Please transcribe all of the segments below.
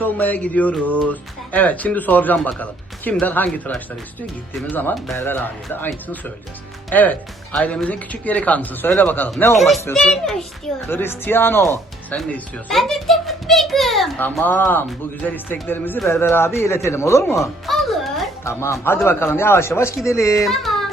tıraş olmaya gidiyoruz. Evet şimdi soracağım bakalım. Kimden hangi tıraşları istiyor? Gittiğimiz zaman Berber abiye de aynısını söyleyeceğiz. Evet ailemizin küçük delikanlısı söyle bakalım ne olmak istiyorsun? Cristiano istiyorum. Cristiano. Sen ne istiyorsun? Ben de David Beckham. Tamam bu güzel isteklerimizi Berber abi iletelim olur mu? Olur. Tamam hadi bakalım yavaş yavaş gidelim. Tamam.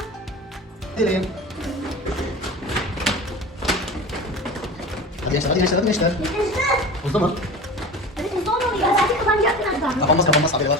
Gidelim. Hadi gençler hadi gençler hadi gençler. Oldu mu? Kapanmaz kapanmaz haberi var.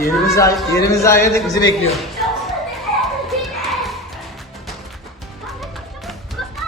Yerimizi, ay yerimizi ayırdık bizi bekliyor.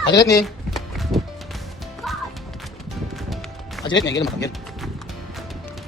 Acele etmeyin. Acele etmeyin gelin bakalım gelin.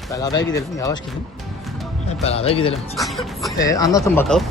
Beraber gidelim yavaş gidin. Hep beraber gidelim. Ee, anlatın bakalım.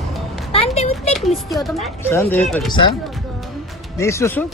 Ben David Beckham istiyordum. Ben Sen David Beckham, sen? Ne istiyorsun?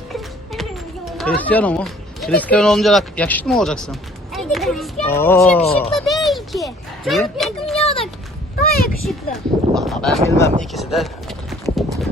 Cristiano mu? Cristiano olunca yak- yakışıklı mı olacaksın? Bir de Cristiano Oo. hiç yakışıklı değil ki. Niye? David Beckham ya da daha yakışıklı. Valla ben bilmem ikisi de.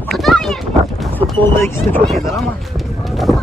O daha yakışıklı. Futbolda ikisi de çok iyiler ama.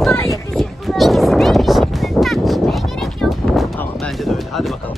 O daha yakışıklı. İkisi de yakışıklı. Tartışmaya gerek yok. Tamam bence de öyle. Hadi bakalım.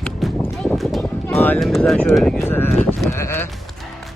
Mahallemizden şöyle güzelce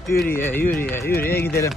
yürüye yürüye yürüye gidelim.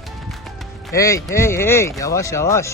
Hey hey hey yavaş yavaş.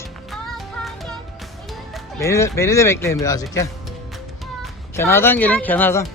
Beni de, beni de bekleyin birazcık gel. Kenardan gelin kenardan.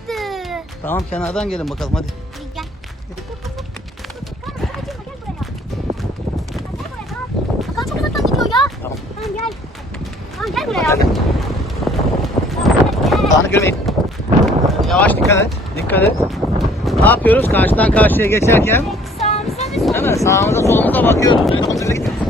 Tamam kenardan gelin bakalım hadi. Bakalım ya. Tamam. Dağını görmeyin. Yavaş dikkat et. Dikkat et. Ne yapıyoruz? Karşıdan karşıya geçerken mi? Sağımıza solumuza bakıyoruz. Öyle kafamıza öyle gitmiyoruz.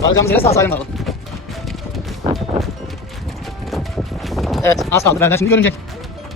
Varacağımız yere sağ salim varalım. Evet az kaldı. Benden şimdi görünecek.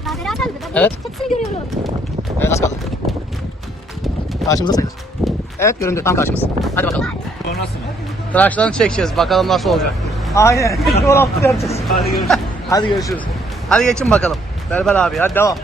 Ben beraber mi? Ben Evet. Çatısını görüyorum. Evet az kaldı. Karşımıza sayılır. Evet göründü. Tam karşımız. Hadi bakalım. Sonrası mı? Tıraşlarını çekeceğiz. Bakalım nasıl olacak. Aynen. Yol altı yapacağız. Hadi görüşürüz. Hadi görüşürüz. Hadi geçin bakalım. Berber abi hadi devam.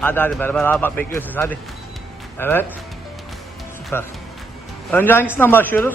Hadi hadi Berber abi bak bekliyorsunuz hadi. Evet. Süper. Önce hangisinden başlıyoruz?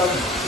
lông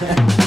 Yeah.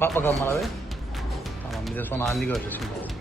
Bak bakalım bana bir. Tamam bir de son halini göreceğiz şimdi.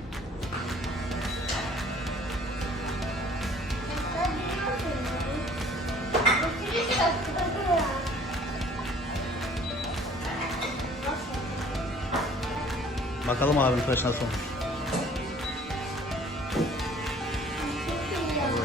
Bakalım abinin tıraşı nasıl olmuş.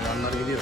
Yanlar gidiyor.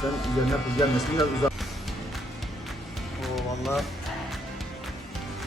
Sen üzerine buz gelmesin biraz uzak. Oo valla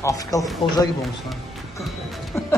Afrikalı futbolcular gibi olmuşsun ha.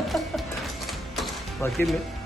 Bakayım bir.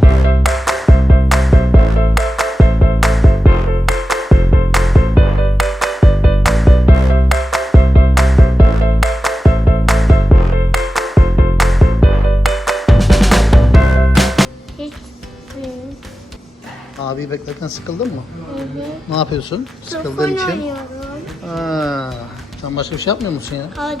Abi beklerken sıkıldın mı? Hı hı. Ne yapıyorsun? Sıkıldığın için. oynuyorum. Sen başka bir şey yapmıyor musun ya? Hayır.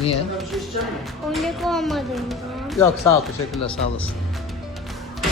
Niye? Oyuncak olmadığından. Yok sağ ol teşekkürler sağ olasın.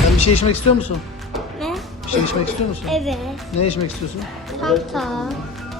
Sen bir şey içmek istiyor musun? Ne? Bir şey içmek istiyor musun? Evet. Ne içmek istiyorsun? Fanta.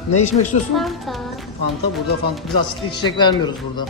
Ne içmek istiyorsun? Fanta. Fanta burada Fanta. Biz asitli içecek vermiyoruz burada.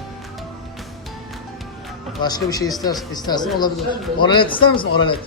Başka bir şey ister, istersen olabilir. Oralet ister misin? Oralet.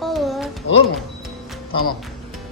Olur. Olur mu? Tamam.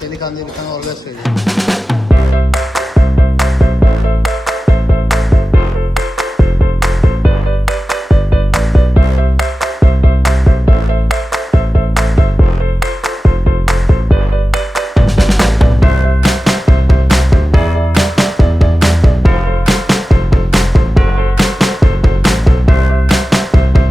Delikanlıya bir tane oralet söyleyeyim.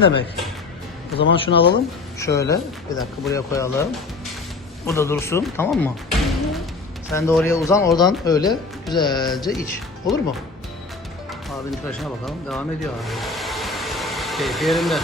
Demek. O zaman şunu alalım. Şöyle. Bir dakika buraya koyalım. Bu da dursun. Tamam mı? Sen de oraya uzan. Oradan öyle güzelce iç. Olur mu? Abinin tıraşına bakalım. Devam ediyor abi. Keyfi yerinde.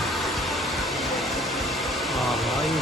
Vallahi iyi.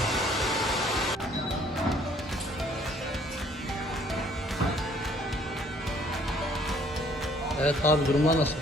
Evet abi durumlar nasıl?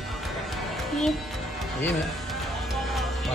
İyi. İyi mi?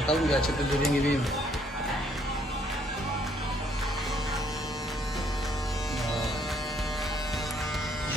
Bakalım gerçekten dediğin gibi mi?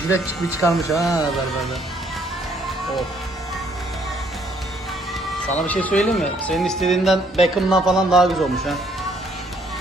Jilet çıkmış çıkarmış ha berberde. Oh. Sana bir şey söyleyeyim mi? Senin istediğinden Beckham'dan falan daha güzel olmuş ha.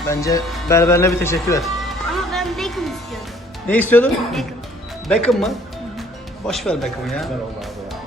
Bence berberine bir teşekkür et. Ama ben Beckham istiyorum. Ne istiyordun? Beckham. Beckham mı? Boş ver Beckham'ı ya. Güzel oldu abi ya.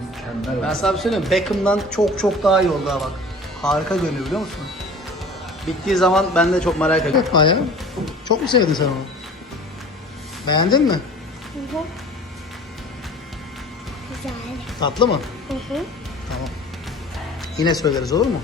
Mükemmel Ben oldu. sana bir şey söyleyeyim. Beckham'dan çok çok daha iyi oldu ha bak. Harika görünüyor biliyor musun? Bittiği zaman ben de çok merak ediyorum. Yapma ya. Çok mu sevdin sen onu? Beğendin mi? Hı hı. Güzel. Tatlı mı? Hı hı. Tamam. Yine söyleriz olur mu?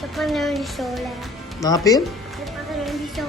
Çıkmadan önce söyle. Ne yapayım? Çıkmadan önce söyle.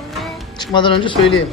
Çıkmadan önce söyleyeyim.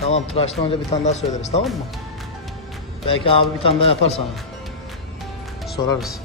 Tamam tıraştan önce bir tane daha söyleriz tamam mı? Belki abi bir tane daha yapar sana. Sorarız.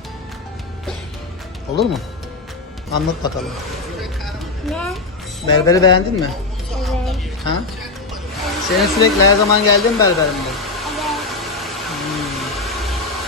Olur mu? Anlat bakalım. Ne? Berberi beğendin mi? Evet. Ha? Senin sürekli her zaman geldiğin berberimde. Evet.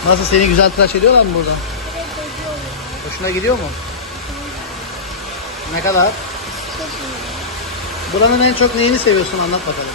Nasıl seni güzel tıraş ediyorlar mı burada? Evet ediyorum. Hoşuna gidiyor mu? Ne kadar? Buranın en çok neyini seviyorsun anlat bakalım.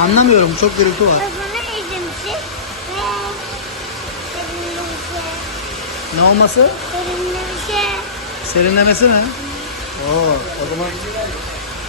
Anlamıyorum çok gürültü var. Kafana ezimsi ve serinlemesi. Ne olması? Serinlemesi. Serinlemesi mi? Oo, o zaman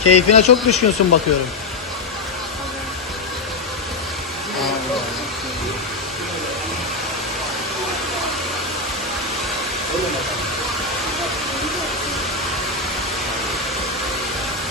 keyfine çok düşkünsün bakıyorum.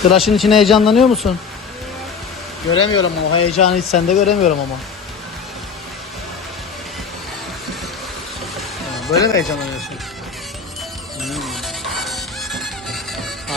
Tıraşın içine heyecanlanıyor musun? Göremiyorum o heyecanı hiç sende göremiyorum ama. Böyle mi heyecanlanıyorsun?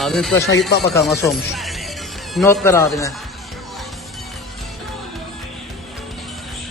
Abinin tıraşına git bak bakalım nasıl olmuş. Not ver abine.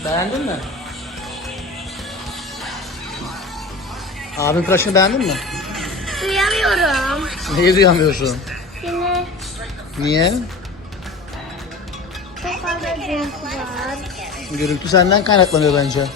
Beğendin mi? Abinin tıraşını beğendin mi? Duyamıyorum. Neyi duyamıyorsun? Yine Niye? çok fazla gürültü var. Gürültü senden kaynaklanıyor bence.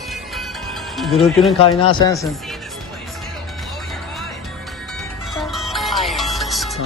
Gürültünün kaynağı sensin.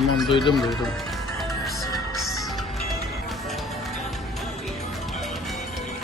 Tamam duydum duydum.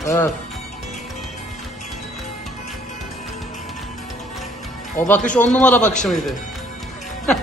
Evet. O bakış on numara bakışı mıydı?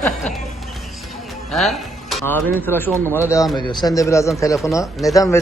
He? Abinin tıraşı on numara devam ediyor. Sen de birazdan telefona neden ve...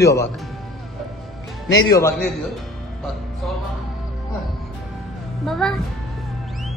diyor bak. Ne diyor bak ne diyor? Bak. Baba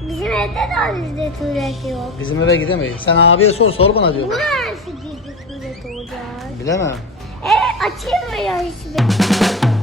bizim evde de bizde tuvalet yok. Bizim eve gidemeyiz. Sen abiye sor sor bana diyor. Nasıl gizli tuvalet olacak? Bilemem. Evet açılmıyor hiçbir.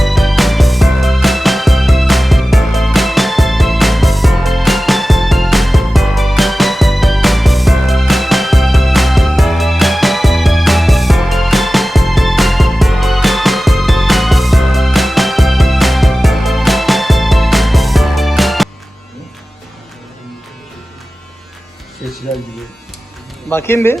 Bakayım bir.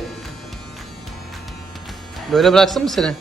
Böyle bıraksın mı seni?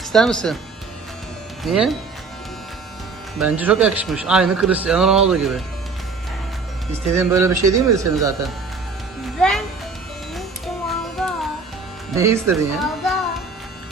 İster misin? Niye? Bence çok yakışmış. Aynı Cristiano Ronaldo gibi. İstediğin böyle bir şey değil miydi senin zaten? Ben gittim Arda. Ne istedin ya? Arda.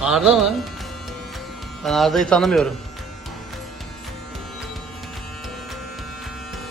Arda mı? Ben Arda'yı tanımıyorum.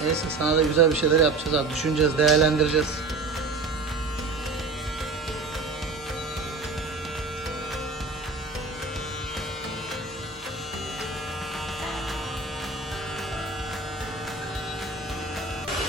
Neyse sana da güzel bir şeyler yapacağız abi. Düşüneceğiz, değerlendireceğiz.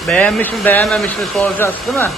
Beğenmiş mi beğenmemiş mi soracağız değil mi?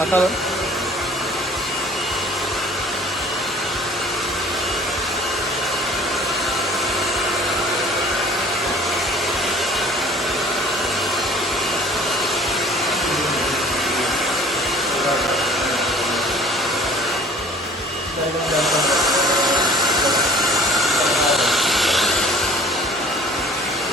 Bakalım.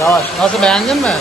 Yavaş. Nasıl beğendin mi?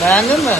Beğendin mi?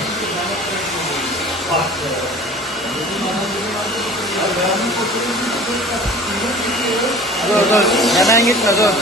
Dur dur. Hemen gitme dur.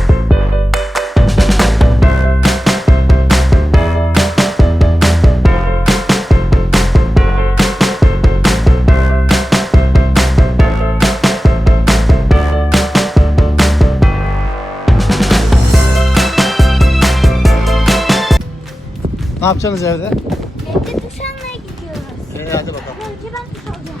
Yapacaksınız evde? Evde duş almaya gidiyoruz. İyi hadi bakalım. Önce ben duş alacağım.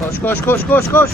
Koş koş koş koş koş.